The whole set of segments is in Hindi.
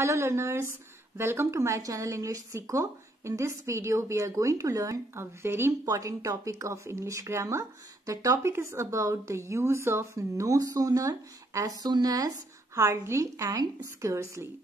Hello learners, welcome to my channel English Seekho. In this video, we are going to learn a very important topic of English grammar. The topic is about the use of no sooner, as soon as, hardly and scarcely.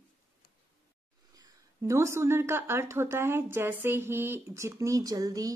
No sooner का अर्थ होता है जैसे ही जितनी जल्दी।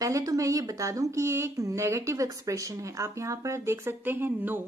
पहले तो मैं ये बता दूँ कि ये एक नेगेटिव एक्सप्रेशन है। आप यहाँ पर देख सकते हैं नो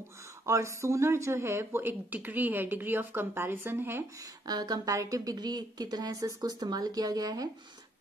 और सूनर जो है वो एक डिग्री है डिग्री ऑफ़ कंपैरिजन है। कंपैरेटिव डिग्री की तरह से इसको इस्तेमाल किया गया है।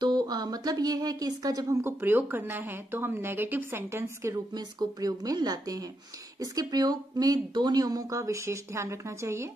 तो आ, मतलब ये है कि इसका जब हमको प्रयोग करना है तो हम नेगेटिव सेंटेंस के रूप में इसको प्रयोग में लाते हैं। इसके प्रयोग में दो नियमों का विशेष ध्यान रखना चाहिए।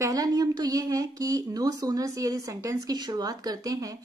पहला नियम तो ये है कि नो सोनर से यदि सेंटेंस की शुरुआत करते हैं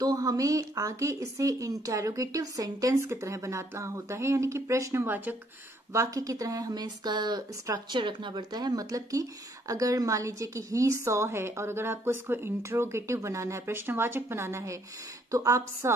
तो हमें आगे इसे इंटेरोगेटिव सेंटेंस की तरह बनाना होता है, यानी कि प्रश्नवाचक वाक्य की तरह हमें इसका स्ट्रक्चर रखना पड़ता है। मतलब कि अगर मान लीजिए कि ही सॉ है और अगर आपको इसको इंट्रोगेटिव बनाना है, प्रश्नवाचक बनाना है तो आप स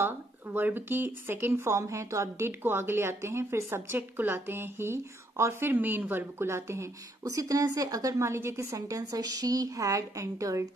वर्ब की सेकेंड फॉर्म है तो आप डिड को आगे ले आते हैं, फिर सब्जेक्ट को लाते हैं ही और फिर मेन वर्ब को लाते हैं। उसी तरह से अगर मान लीजिए कि सेंटेंस है शी हैड एंटर्ड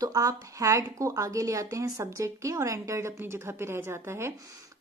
तो आप हैड को आगे ले आते हैं सब्जेक्ट के और एंटर्ड अपनी जगह पे रह जाता है।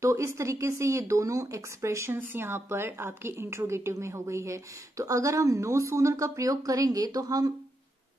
तो इस तरीके से ये दोनों एक्सप्रेशंस यहाँ पर आपकी इंट्रोगेटिव में हो गई है। तो अगर हम नो सूनर का प्रयोग करेंगे तो हम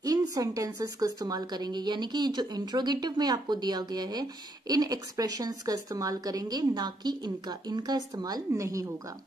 इन सेंटेंसेस का इस्तेमाल करेंगे। यानी कि जो इंट्रोगेटिव में आपको दिया गया है, इन एक्सप्रेशंस का इस्तेमाल करेंगे, ना कि इनका। इनका इस्तेमाल नहीं होगा।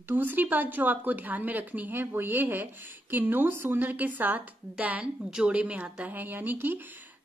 दूसरी बात जो आपको ध्यान में रखनी है वो ये है कि नो सूनर के साथ दैन जोड़े में आता है। यानी कि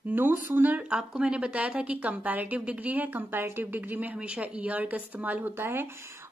नो सूनर आपको मैंने बताया था कि कंपैरेटिव डिग्री है। कंपैरेटिव डिग्री में हमेशा ई e का इस्तेमाल होता है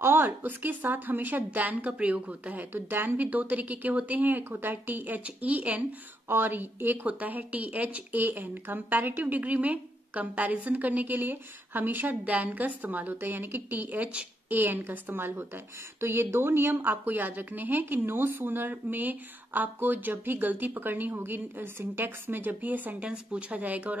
और उसके साथ हमेशा दैन का प्रयोग होता है। तो दैन भी दो तरीके के होते हैं। एक होता है टी एच ई एन और एक होता है T H A N comparative degree में कंपैरिजन करने के लिए हमेशा दैन का इस्तेमाल होता है। यानी कि टी एच ए एन का इस्तेमाल होता है। तो ये दो नियम आपको याद रखने हैं कि नो सूनर में आपको जब भी गलती पकड़नी होगी सिंटेक्स में जब भी ये सेंटेंस पूछा जाएगा और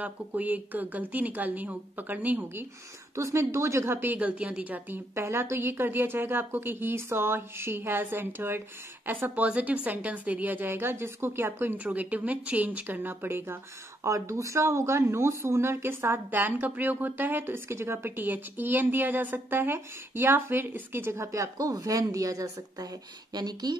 आपको कोई एक गलती निकालनी हो, पकड़नी होगी तो उसमें दो जगह पे ये गलतियाँ दी जाती हैं। पहला तो ये कर दिया जाएगा आपको कि he saw she has entered ऐसा पॉजिटिव सेंटेंस दे दिया जाएगा, जिसको कि आपको इंट्रोगेटिव में चेंज करना पड़ेगा। और दूसरा होगा नो सूनर के साथ दैन का प्रयोग होता है तो इसकी जगह पे टी एच ई एन दिया जा सकता है, या फिर इसकी जगह पे आपको वेन दिया जा सकता है। यानी कि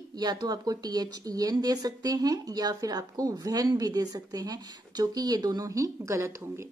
या तो आपको टी एच ई एन दे सकते हैं या फिर आपको वेन भी दे सकते हैं, जो कि ये दोनों ही गलत होंगे।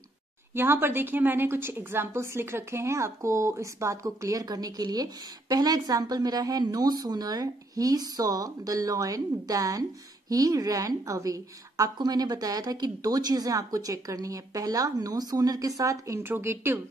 यहाँ पर देखिए, मैंने कुछ एग्जाम्पल्स लिख रखे हैं आपको इस बात को क्लियर करने के लिए। पहला एग्ज़ाम्पल मेरा है no sooner he saw the lion than he ran away आपको मैंने बताया था कि दो चीज़ें आपको चेक करनी है। पहला नो सूनर के साथ इंट्रोगेटिव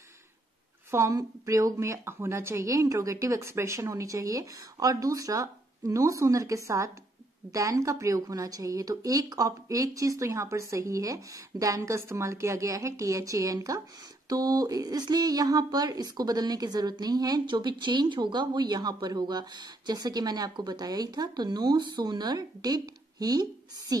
फॉर्म प्रयोग में होना चाहिए इंट्रोगेटिव एक्सप्रेशन होनी चाहिए। और दूसरा नो सूनर के साथ दैन का प्रयोग होना चाहिए। तो एक एक चीज़ तो यहाँ पर सही है। दैन का इस्तेमाल किया गया है टी एच ए एन का। तो इसलिए यहाँ पर इसको बदलने की ज़रूरत नहीं है। जो भी चेंज होगा, वो यहाँ पर होगा। जैसा कि मैंने आपको बताया ही था तो नो सोनर डिड ही सी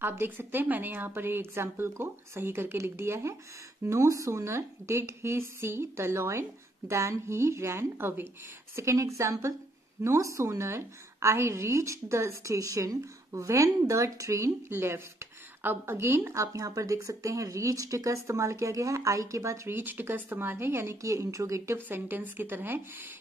आप देख सकते हैं, मैंने यहाँ पर एग्ज़ाम्पल को सही करके लिख दिया है। No sooner did he see the lion then he ran away second example no sooner I reach the station when the train left अब अगेन आप यहाँ पर देख सकते हैं रीच्ड का इस्तेमाल किया गया है। आई के बाद रीच्ड का इस्तेमाल है, यानी कि ये इंट्रोगेटिव सेंटेंस की तरह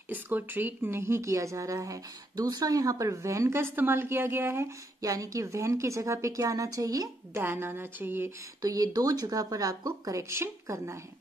इसको ट्रीट नहीं किया जा रहा है। दूसरा यहाँ पर वेन का इस्तेमाल किया गया है, यानी कि वेन की जगह पे क्या आना चाहिए? दैन आना चाहिए। तो ये दो जगह पर आपको करेक्शन करना है।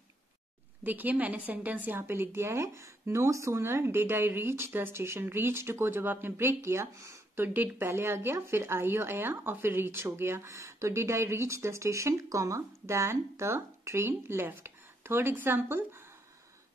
देखिए, मैंने सेंटेंस यहाँ पे लिख दिया है। No sooner did I reach the station reached को जब आपने ब्रेक किया तो डिड पहले आ गया, फिर आई आया और फिर रीच हो गया। तो did I reach the station comma then the train left third example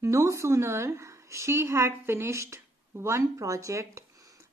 no sooner she had finished one project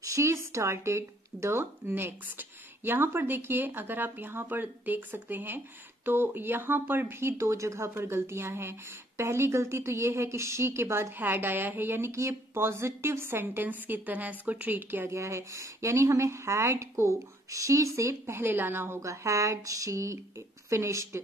she started the next यहाँ पर देखिए, अगर आप यहाँ पर देख सकते हैं तो यहाँ पर भी दो जगह पर गलतियाँ हैं। पहली गलती तो ये है कि शी के बाद हैड आया है, यानी कि ये पॉजिटिव सेंटेंस की तरह इसको ट्रीट किया गया है। यानी हमें हैड को शी से पहले लाना होगा। हैड शी फिनिश्ड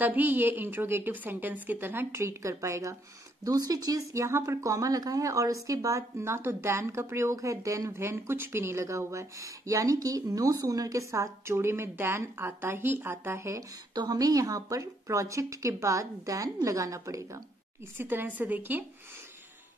तभी ये इंट्रोगेटिव सेंटेंस की तरह ट्रीट कर पाएगा। दूसरी चीज़ यहाँ पर कॉमा लगा है और उसके बाद ना तो देन का प्रयोग है, देन, वेन कुछ भी नहीं लगा हुआ है। यानी कि नो सूनर के साथ जोड़े में देन आता ही आता है तो हमें यहाँ पर प्रोजेक्ट के बाद देन लगाना पड़ेगा। इसी तरह से देखिए,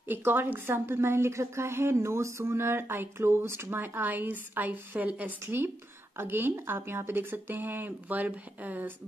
एक और एग्ज़ाम्पल मैंने लिख रखा है, no sooner I close my eyes I fell asleep again आप यहाँ पे देख सकते हैं वर्ब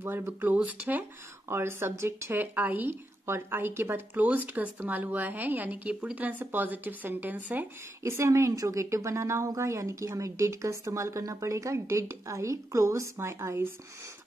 वर्ब क्लोज्ड है और सब्जेक्ट है आई और आई के बाद क्लोज्ड का इस्तेमाल हुआ है, यानी कि ये पूरी तरह से पॉजिटिव सेंटेंस है। इसे हमें इंट्रोगेटिव बनाना होगा, यानी कि हमें डिड का इस्तेमाल करना पड़ेगा। Did I close my eyes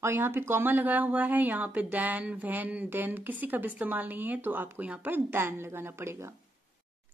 और यहाँ पे कॉमा लगाया हुआ है, यहाँ पे देन वेन देन किसी का भी इस्तेमाल नहीं है तो आपको यहाँ पर देन लगाना पड़ेगा।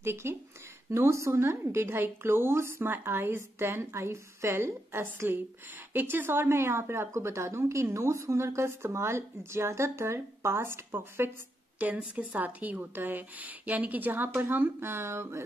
देखिए no sooner did I close my eyes then I fell asleep एक चीज़ और मैं यहाँ पर आपको बता दूँ कि नो सुनर का इस्तेमाल ज़्यादातर पास्ट परफेक्ट टेंस के साथ ही होता है। यानी कि जहाँ पर हम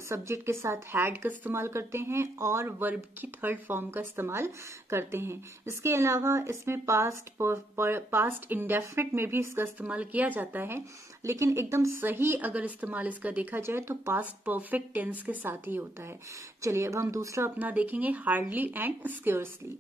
सब्जेक्ट के साथ हैड का इस्तेमाल करते हैं और वर्ब की थर्ड फॉर्म का इस्तेमाल करते हैं। इसके अलावा इसमें पास्ट पास्ट इंडेफिनिट में भी इसका इस्तेमाल किया जाता है। लेकिन एकदम सही अगर इस्तेमाल इसका देखा जाए तो पास्ट परफेक्ट टेंस के साथ ही होता है। चलिए अब हम दूसरा अपना देखेंगे हार्डली एंड स्केर्सली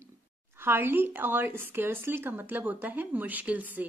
हार्डली और स्केर्सली का मतलब होता है मुश्किल से।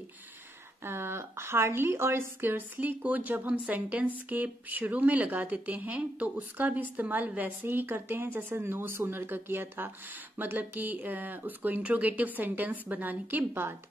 हार्डली uh, और स्केर्सली को जब हम सेंटेंस के शुरू में लगा देते हैं तो उसका भी इस्तेमाल वैसे ही करते हैं जैसे नो no सोनर का किया था। मतलब कि uh, उसको इंट्रोगेटिव सेंटेंस बनाने के बाद।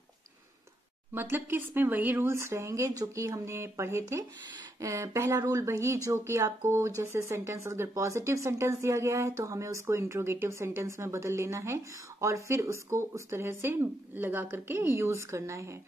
मतलब कि इसमें वही रूल्स रहेंगे जो कि हमने पढ़े थे। पहला रूल वही जो कि आपको जैसे सेंटेंस अगर पॉजिटिव सेंटेंस दिया गया है तो हमें उसको इंट्रोगेटिव सेंटेंस में बदल लेना है और फिर उसको उस तरह से लगा करके यूज़ करना है।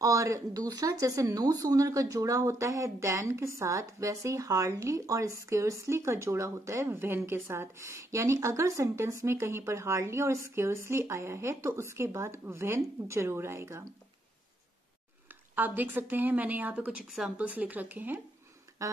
और दूसरा, जैसे नो सोनर का जोड़ा होता है देन के साथ, वैसे ही हार्डली और स्केर्सली का जोड़ा होता है वेन के साथ। यानी अगर सेंटेंस में कहीं पर हार्डली और स्केर्सली आया है तो उसके बाद वेन ज़रूर आएगा। आप देख सकते हैं, मैंने यहाँ पे कुछ एग्जाम्पल्स लिख रखे हैं।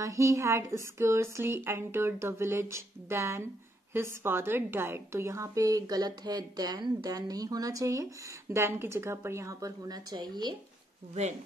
He had scarcely entered the village then his father died तो यहाँ पे गलत है देन देन नहीं होना चाहिए। देन की जगह पर यहाँ पर होना चाहिए। वेन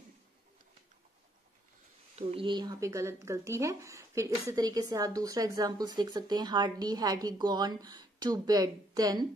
तो ये यहाँ पे गलत, गलती है। फिर इसी तरीके से आप दूसरा एग्जाम्पल्स देख सकते हैं। Hardly had he gone to bed then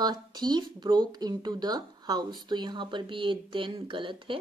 a thief broke into the house तो यहाँ पर भी ये देन गलत है।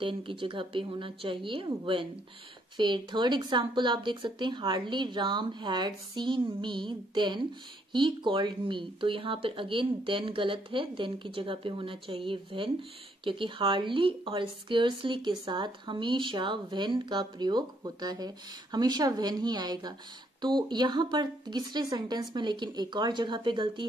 देन की जगह पे होना चाहिए वेन फिर थर्ड एग्ज़ाम्पल आप देख सकते हैं। Hardly Ram had seen me then he called me तो यहाँ पर अगेन देन गलत है। देन की जगह पे होना चाहिए वेन क्योंकि हार्डली और स्केर्सली के साथ हमेशा वेन का प्रयोग होता है। हमेशा वेन ही आएगा। तो यहाँ पर तीसरे सेंटेंस में लेकिन एक और जगह पे गलती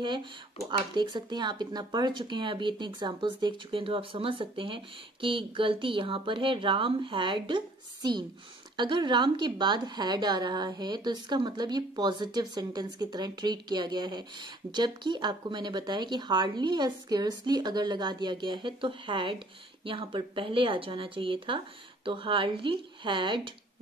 है, वो आप देख सकते हैं, आप इतना पढ़ चुके हैं, अभी इतने एग्जाम्पल्स देख चुके हैं तो आप समझ सकते हैं कि गलती यहाँ पर है, राम हैड सीन अगर राम के बाद हैड आ रहा है तो इसका मतलब ये पॉजिटिव सेंटेंस की तरह ट्रीट किया गया है। जबकि आपको मैंने बताया कि हार्डली या स्केर्सली अगर लगा दिया गया है तो हैड यहाँ पर पहले आ जाना चाहिए था। तो hardly had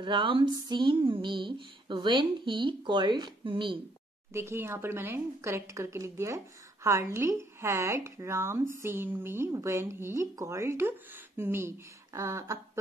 Ram seen me when he called me देखिए, यहाँ पर मैंने करेक्ट करके लिख दिया है। Hardly had Ram seen me when he called me अब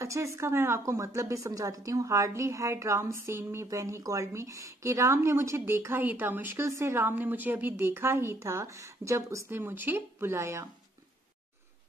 अच्छा इसका मैं आपको मतलब भी समझा देती हूँ। Hardly had Ram seen me when he called me कि राम ने मुझे देखा ही था, मुश्किल से राम ने मुझे अभी देखा ही था जब उसने मुझे बुलाया।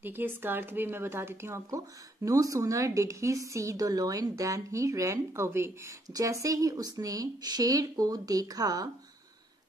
देखिए, इसका अर्थ भी मैं बता देती हूँ आपको। No sooner did he see the lion then he ran away जैसे ही उसने शेर को देखा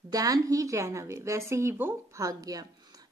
देन ही रैन अवे वैसे ही वो भाग गया।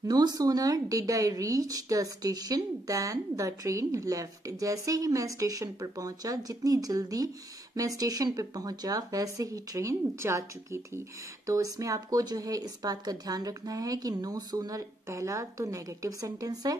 No sooner did I reach the station then the train left जैसे ही मैं स्टेशन पर पहुँचा, जितनी जल्दी मैं स्टेशन पे पहुँचा, वैसे ही ट्रेन जा चुकी थी। तो इसमें आपको जो है, इस बात का ध्यान रखना है कि नो सोनर पहला तो नेगेटिव सेंटेंस है,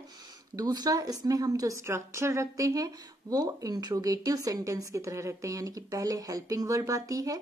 दूसरा इसमें हम जो स्ट्रक्चर रखते हैं, वो इंट्रोगेटिव सेंटेंस की तरह रखते हैं, यानी कि पहले हेल्पिंग वर्ब आती है,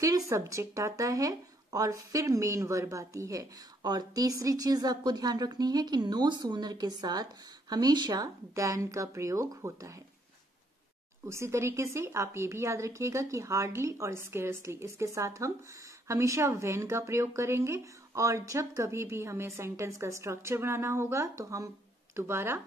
फिर सब्जेक्ट आता है और फिर मेन वर्ब आती है। और तीसरी चीज़ आपको ध्यान रखनी है कि नो सूनर के साथ हमेशा दैन का प्रयोग होता है। उसी तरीके से आप ये भी याद रखिएगा कि हार्डली और स्केयर्सली इसके साथ हम हमेशा वेन का प्रयोग करेंगे और जब कभी भी हमें सेंटेंस का स्ट्रक्चर बनाना होगा तो हम दोबारा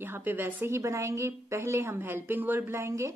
यहाँ पे वैसे ही बनाएँगे। पहले हम हेल्पिंग वर्ब लाएँगे,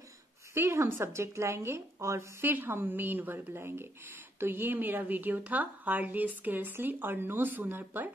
फिर हम सब्जेक्ट लाएँगे और फिर हम मेन वर्ब लाएँगे। तो ये मेरा वीडियो था हार्डली स्केर्सली और नो सूनर पर।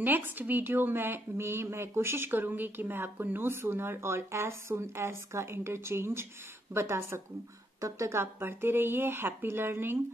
नेक्स्ट वीडियो में में, मैं कोशिश करूँगी कि मैं आपको नो सुनर और एस सुन एस का इंटरचेंज बता सकूँ। तब तक आप पढ़ते रहिए हैप्पी लर्निंग